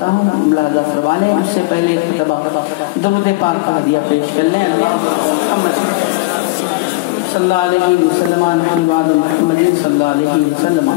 کرتا ہوں ملاحظہ فرما لیں۔ اس سے پہلے ایک مرتبہ درود پاک کا ہدیہ پیش کر لیں۔ اللہ محمد صلی اللہ علیہ وسلم محمد محمد صلی اللہ علیہ وسلم،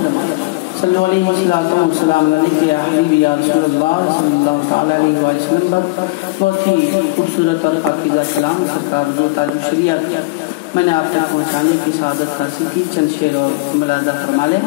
صلی اللہ علیہ وسلم السلام علیکم یا حبیبی یا رسول اللہ صلی اللہ تعالی علیہ وسلم۔ پر بہت ہی خوبصورت اور پاکیزہ کلام سرکار جو تاج شریعت میں نے آپ تک پہنچانے کی سعادت حاصل کی۔ چند شعر اور ملاحظہ فرما لیں۔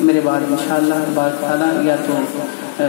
میرے بعد انشاءاللہ تبارک تعالیٰ، یا تو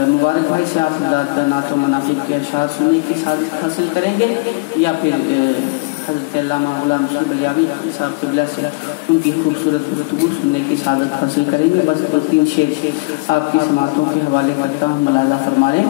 مبارک بھائی سے آپ حضرات نعت و مناقب کے اشعار سننے کی سازش حاصل کریں گے یا پھر حضرت علامہ غلام صاحب الیابی صاحب قبلہ سے ان کی خوبصورت گفتگو سننے کی سعادت حاصل کریں گے۔ بس دو تین شعر آپ کی سماعتوں کے حوالے کرتا ہوں، ملازہ فرما لیں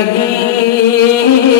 زندگی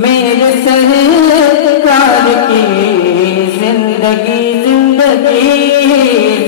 میرے سرکار کی زندگی زندگی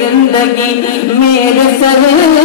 زندگی میرے سرکار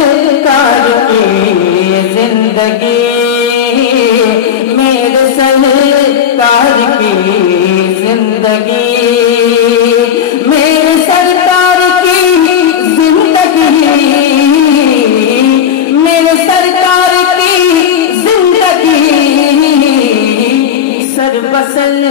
بسل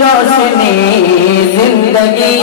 روشنی زندگی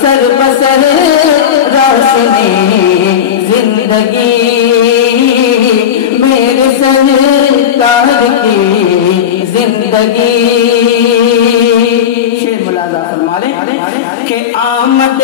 سر بسل روشنی زندگی۔ میرے سرکار کی زندگی۔ شیر ملازہ فرما لیں کہ آمد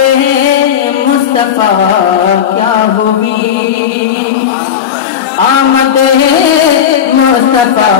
مصطفیٰ کیا ہوئی آمد ہے مصطفیٰ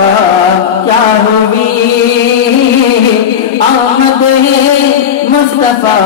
کیا ہوئی آمد ہے مصطفیٰ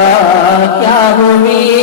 کیا ہوئی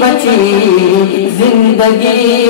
بچی زندگی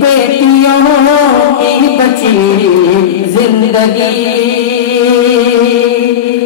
بیٹیوں کی بچی زندگی۔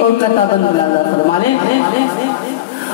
اور قطع بند ملازہ فرما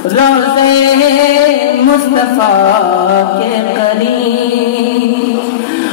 روزے مصطفیٰ کے قریب۔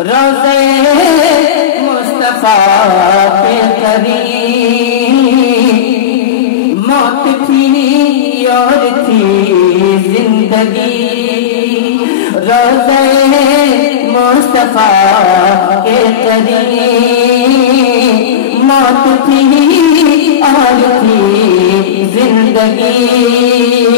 روزے مصطفیٰ کے قریب۔ موت تھی اور تھی۔ زندگی روزے مصطفیٰ کے قریب۔ موت تھی اور تھی، زندگی۔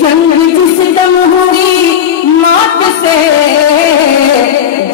جنگ جس دم ہوئی موت سے،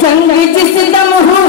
جنگ جس دم ہوئی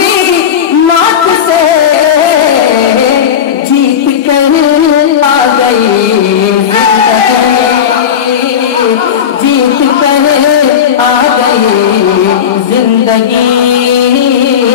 زندگی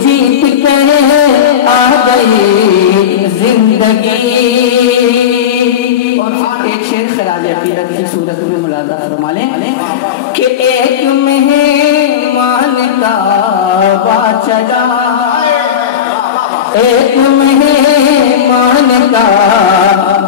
جیت کر آ گئی زندگی۔ اور ہاں، ایک شیر خراج عقیدت کی صورت میں ملازہ فرما لیں کہ ایک مہمان کا با چلا ایک مہمان کا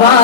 با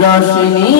سر بسر روشنی روشنی